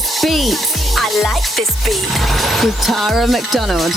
this beat. I like this beat. With Tara McDonald.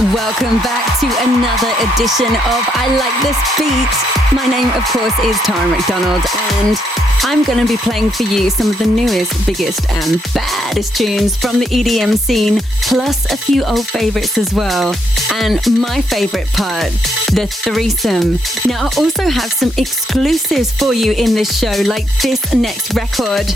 Welcome back to another edition of I Like This Beat. My name, of course, is Tara McDonald, and I'm going to be playing for you some of the newest, biggest, and baddest tunes from the EDM scene, plus a few old favorites as well. And my favorite part, the threesome. Now, I also have some exclusives for you in this show, like this next record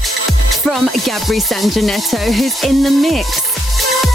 from Gabri Sanjanetto, who's in the mix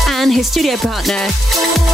and his studio partner,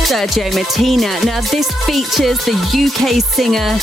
Sergio Martina. Now, this features the UK singer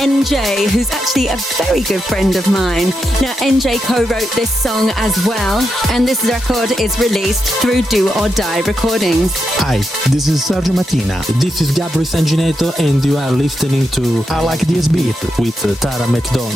NJ, who's actually a very good friend of mine. Now, NJ co wrote this song as well, and this record is released through Do or Die Recordings. Hi, this is Sergio Martina. This is Gabri Sanginetto, and you are listening to I Like This Beat with uh, Tara McDonald.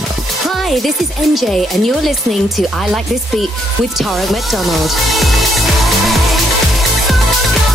Hi, this is NJ, and you're listening to I Like This Beat with Tara McDonald. Listening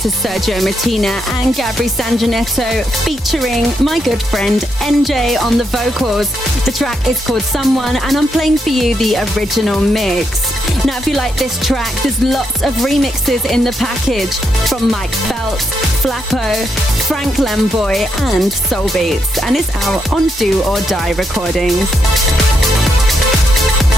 to Sergio Martina and Gabri Sanjanetto featuring my good friend NJ on the vocals. The track is called Someone and I'm playing for you the original mix. Now, if you like this track, there's lots of remixes in the package from Mike Phelps, Flappo, Frank Lamboy, and Soul Beats, and it's out on Do or Die recordings.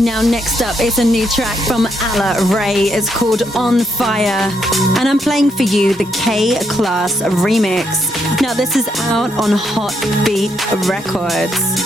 Now, next up is a new track from Alla Ray. It's called On Fire. And I'm playing for you the K Class remix. Now, this is out on Hot Beat Records.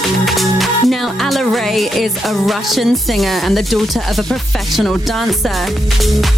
Now, Alla Ray is a Russian singer and the daughter of a professional dancer.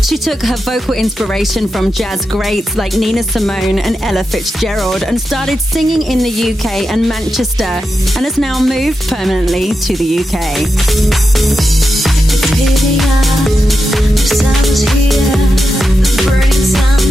She took her vocal inspiration from jazz greats like Nina Simone and Ella Fitzgerald and started singing in the UK and Manchester and has now moved permanently to the UK.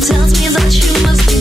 Tells me that you must be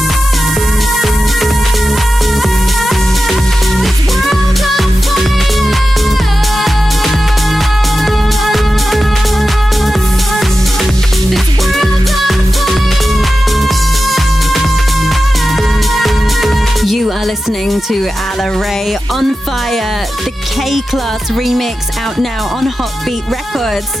Class remix out now on Hotbeat Records.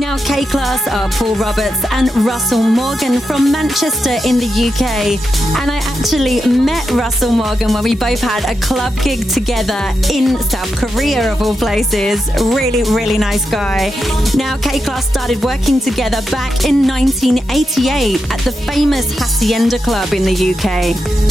Now, K-Klass are Paul Roberts and Russell Morgan from Manchester in the UK. And I actually met Russell Morgan when we both had a club gig together in South Korea, of all places. Really, really nice guy. Now, K-Klass started working together back in 1988 at the famous Hacienda Club in the UK.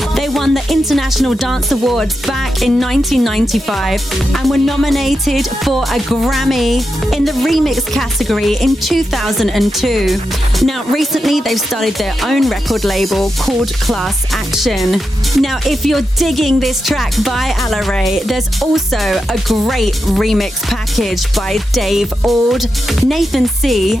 Won the International Dance Awards back in 1995 and were nominated for a Grammy in the remix category in 2002. Now, recently they've started their own record label called Class Action. Now, if you're digging this track by Alla Ray, there's also a great remix package by Dave Ord, Nathan C.,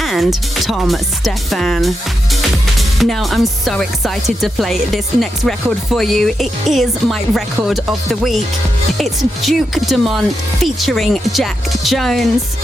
and Tom Stefan. Now, I'm so excited to play this next record for you. It is my record of the week. It's Duke Dumont featuring Jack Jones.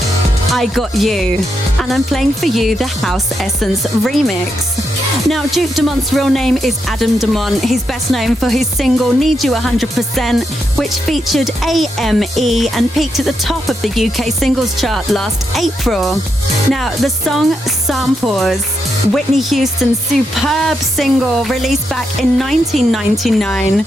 I Got You. And I'm playing for you the House Essence remix. Now, Duke Dumont's real name is Adam Dumont. He's best known for his single Need You 100%, which featured AME and peaked at the top of the UK singles chart last April. Now, the song Samples, Whitney Houston's superb single released back in 1999,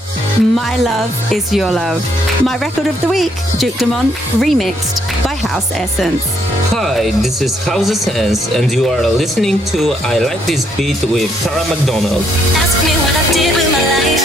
My Love Is Your Love. My record of the week, Duke Dumont, remixed by House Essence. Hi, this is House Essence, and you are listening to I Like This Beat with Tara McDonald. Ask me what I did with my life.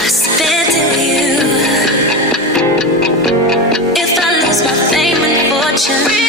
I spent it with you. If I lose my fame and fortune,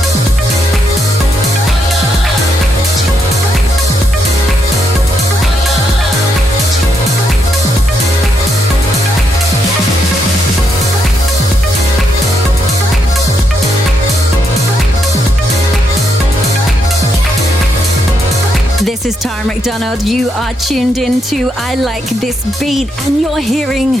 You are tuned in to I Like This Beat, and you're hearing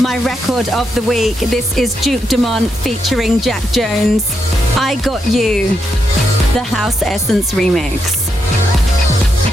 my record of the week. This is Duke Dumont featuring Jack Jones. I Got You, the House Essence remix.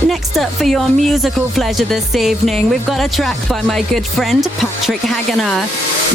Next up for your musical pleasure this evening, we've got a track by my good friend Patrick Hagenaar.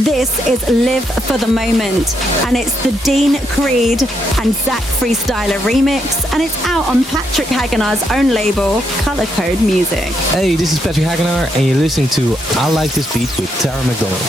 This is Live for the Moment, and it's the Dean Creed and Zach Freestyler remix, and it's out on Patrick Hagenaar's own label, Color Code Music. Hey, this is Patrick Hagenaar, and you're listening to I Like This Beat with Tara McDonald.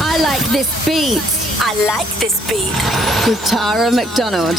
I like this beat I like this beat. with Tara McDonald.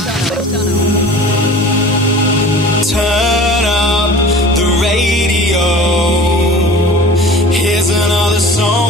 Turn up the radio. Here's another song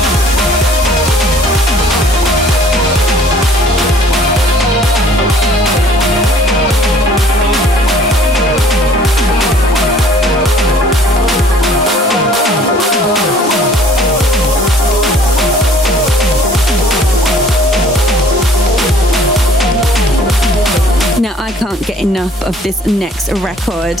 of this next record.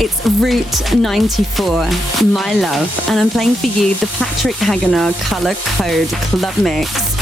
It's Route 94, My Love, and I'm playing for you the Patrick Hagenaar Color Code Club Mix.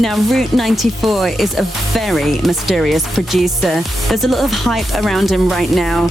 Now, Route 94 is a very mysterious producer. There's a lot of hype around him right now,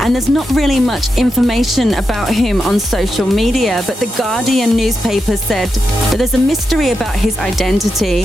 and there's not really much information about him on social media. But the Guardian newspaper said that there's a mystery about his identity,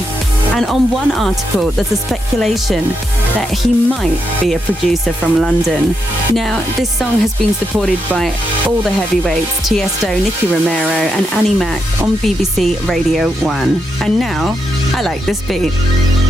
and on one article, there's a speculation that he might be a producer from London. Now, this song has been supported by all the heavyweights Tiesto, Nicky Romero, and Annie Mac on BBC Radio 1. And now, I like this beat.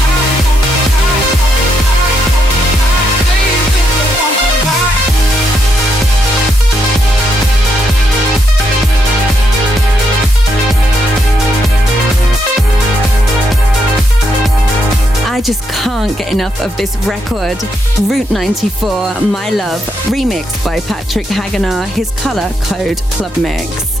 Enough of this record. Route 94, My Love, remixed by Patrick Hagenaar, his color code club mix.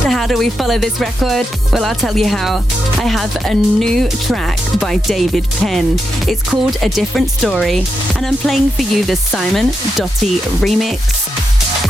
So, how do we follow this record? Well, I'll tell you how. I have a new track by David Penn. It's called A Different Story, and I'm playing for you the Simon Doty remix.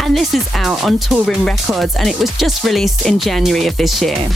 And this is out on Touring Records, and it was just released in January of this year.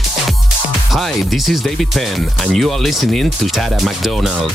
Hi, this is David Penn, and you are listening to Tara McDonald.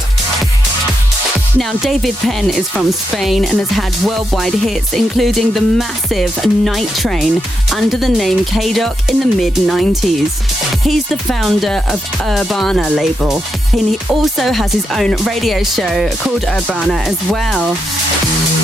Now, David Penn is from Spain and has had worldwide hits, including the massive Night Train under the name Kadoc in the mid 90s. He's the founder of Urbana label, and he also has his own radio show called Urbana as well.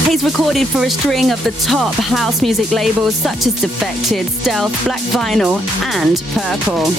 He's recorded for a string of the top house music labels such as Defected, Stealth, Black Vinyl, and Purple.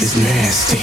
Beat is nasty.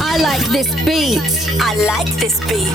I like this beat I like this beat.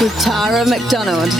with Tara McDonald.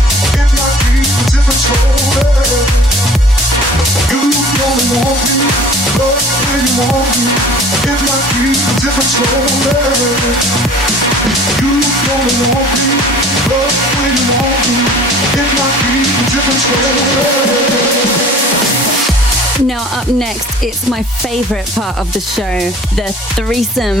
Part of the show, the threesome.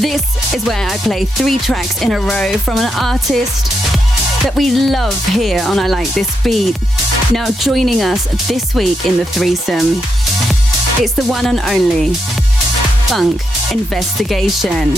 This is where I play three tracks in a row from an artist that we love here on I Like This Beat. Now, joining us this week in the threesome, it's the one and only Funk Investigation.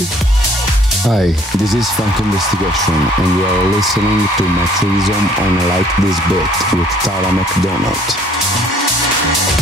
Hi, this is Funk Investigation, and you are listening to my threesome on I Like This Beat with Tara McDonald.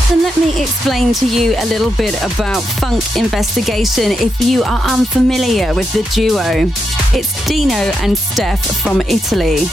Then let me explain to you a little bit about Funk Investigation if you are unfamiliar with the duo. It's Dino and Steph from Italy,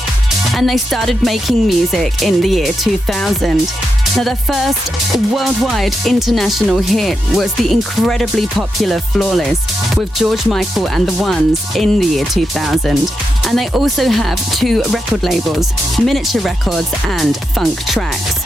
and they started making music in the year 2000. Now, their first worldwide international hit was the incredibly popular Flawless with George Michael and the Ones in the year 2000. And they also have two record labels, Miniature Records and Funk Tracks.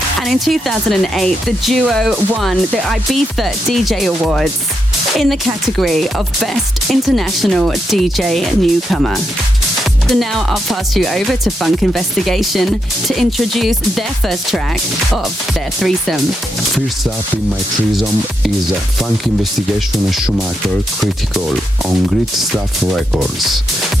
And in 2008, the duo won the Ibiza DJ Awards in the category of Best International DJ Newcomer. So now I'll pass you over to Funk Investigation to introduce their first track of their threesome. First up in my threesome is Funk Investigation Schumacher Critical on Grit Stuff Records,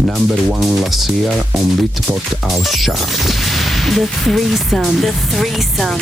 number one last year on Beatport House chart. The threesome. The threesome.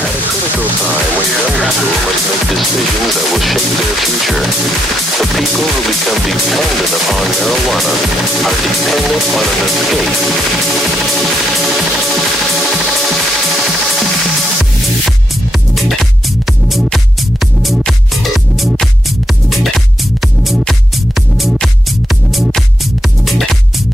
At a critical time when young people must make decisions that will shape their future, the people who become dependent upon marijuana are dependent on an escape.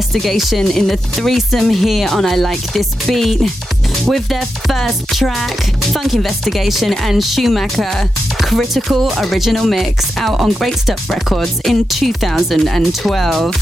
Investigation in the threesome here on I Like This Beat with their first track, Funk Investigation and Schumacher Critical Original Mix out on Great Stuff Records in 2012.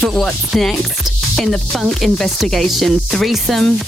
But what's next in the Funk Investigation threesome?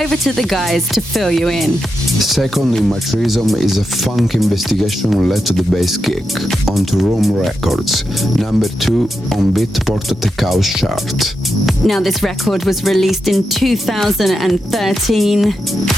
Over to the guys to fill you in. Second in my threesome is a funk investigation led to the Bass Kick on Toolroom Records, number two on Beatport Tech House chart. Now, this record was released in 2013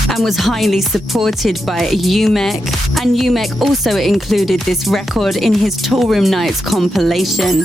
and was highly supported by UMEK. And UMEK also included this record in his Toolroom Knights compilation.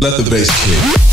Let the bass kick.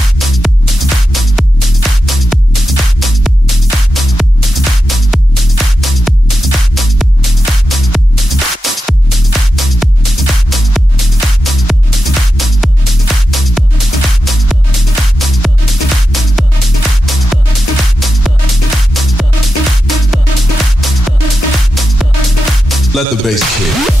Let the bass kick.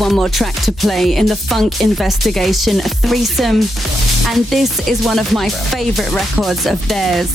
One more track to play in the Funk Investigation threesome, and this is one of my favorite records of theirs.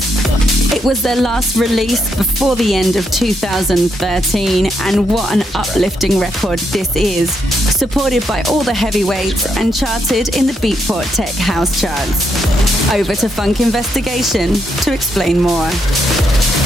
It was their last release before the end of 2013, and what an uplifting record this is, supported by all the heavyweights and charted in the Beatport Tech House charts. Over to Funk Investigation to explain more.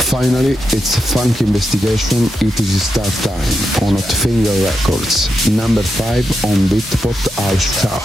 Finally, it's Funk Investigation It Is Start Time on Hot Finger Records, number 5 on Beatport House Chart.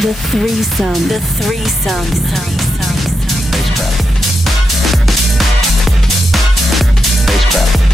The threesome. The threesome. Yes.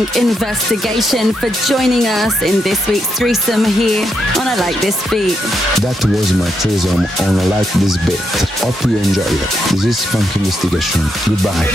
Funk Investigation for joining us in this week's threesome here on I Like This Beat. That was my threesome on I Like This Bit. Hope you enjoy it. This is Funk Investigation. Goodbye.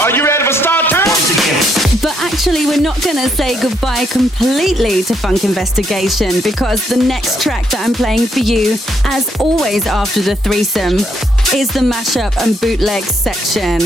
Are you ready for start time? But actually, we're not going to say goodbye completely to Funk Investigation because the next track that I'm playing for you, as always after the threesome, is the mashup and bootleg section.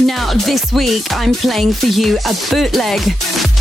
Now, this week, I'm playing for you a bootleg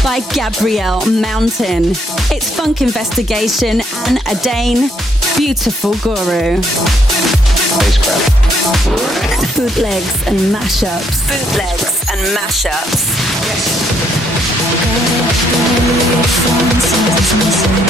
by Gabrielle Mountain. It's Funk Investigation and Adane, Beautiful Guru. Bootlegs and mashups. Bootlegs and mashups. Everyone's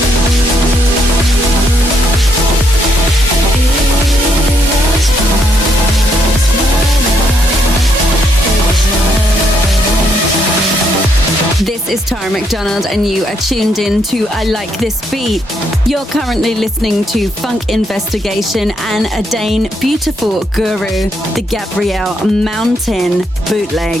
McDonald, and you are tuned in to I Like This Beat. You're currently listening to Funk Investigation and a Dane Beautiful Guru, the Gabrielle Mountain bootleg.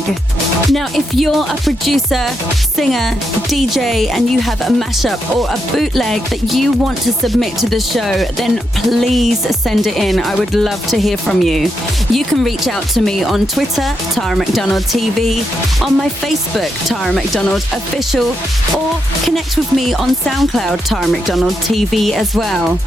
Now, if you're a producer, singer, DJ, and you have a mashup or a bootleg that you want to submit to the show, then please send it in. I would love to hear from you. You can reach out to me on Twitter, Tara McDonald TV, on my Facebook, Tara McDonald Official, or connect with me on SoundCloud, Tara McDonald TV as well.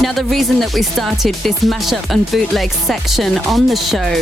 Now, the reason that we started this mashup and bootleg section on the show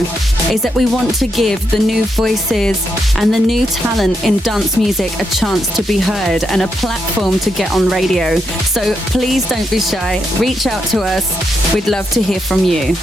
is that we want to give the new voices and the new talent in dance music a chance to be heard and a platform to get on radio. So please don't be shy. Reach out to us. We'd love to hear from you.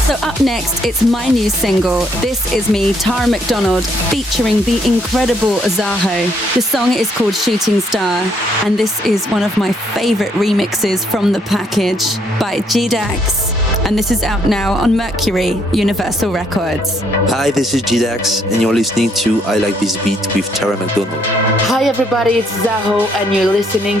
So up next, it's my new single. This is me, Tara McDonald, featuring the incredible Zaho. The song is called Shooting Star, and this is one of my favorite remixes from the package by G-Dax. And this is out now on Mercury Universal Records. Hi, this is GDAX, and you're listening to I Like This Beat with Tara McDonald. Hi everybody, it's Zaho and you're listening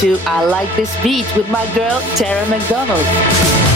to I Like This Beat with my girl Tara McDonald.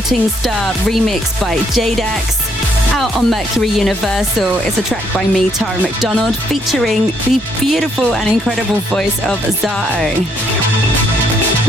Shooting Star remix by J-Dax. Out on Mercury Universal It's a track by me, Tara McDonald, featuring the beautiful and incredible voice of Zaho.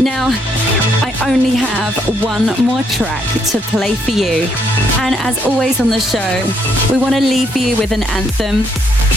Now, I only have one more track to play for you. And as always on the show, we want to leave you with an anthem,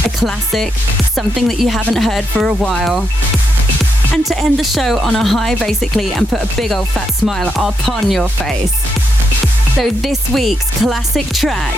a classic, something that you haven't heard for a while. And to end the show on a high, basically, and put a big old fat smile upon your face. So this week's classic track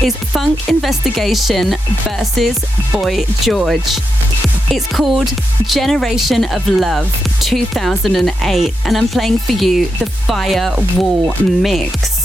is Funk Investigation versus Boy George. It's called Generation of Love 2008, and I'm playing for you the Firewall Mix.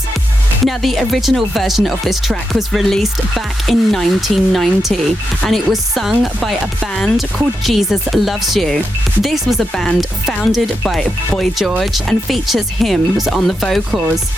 Now, the original version of this track was released back in 1990 and it was sung by a band called Jesus Loves You. This was a band founded by Boy George and features hymns on the vocals.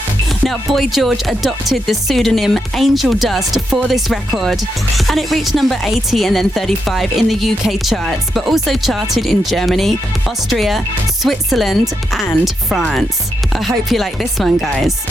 Now, Boy George adopted the pseudonym Angel Dust for this record and it reached number 80 and then 35 in the UK charts, but also charted in Germany, Austria, Switzerland, and France. I hope you like this one, guys.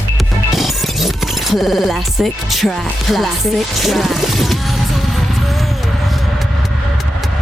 Classic track. Classic track.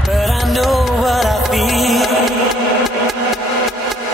but I know what I feel.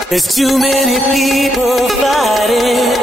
There's too many people fighting,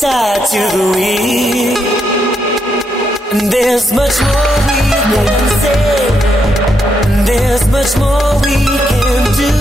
tied to the wheel. And there's much more we can say, and there's much more we can do,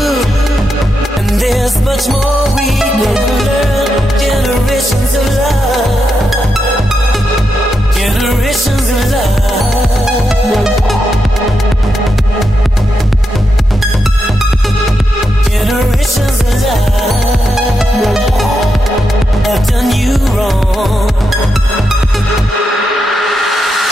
and there's much more we can learn.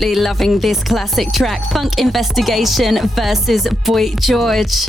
Absolutely loving this classic track, Funk Investigation versus Boy George.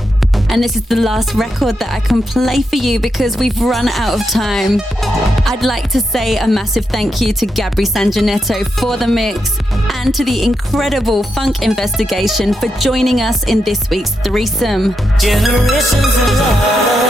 And this is the last record that I can play for you because we've run out of time. I'd like to say a massive thank you to Gabri Sanjanetto for the mix and to the incredible Funk Investigation for joining us in this week's threesome. Generations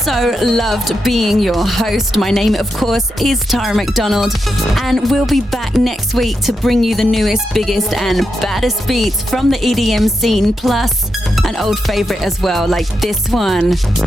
so loved being your host. My name, of course, is Tara McDonald, and we'll be back next week to bring you the newest, biggest, and baddest beats from the EDM scene, plus an old favorite as well, like this one. So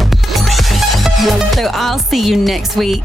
I'll see you next week.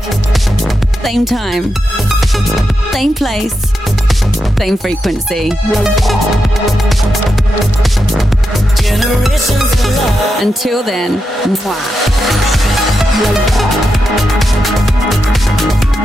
Same time, same place, same frequency. Until then, mwah. Like,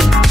ah.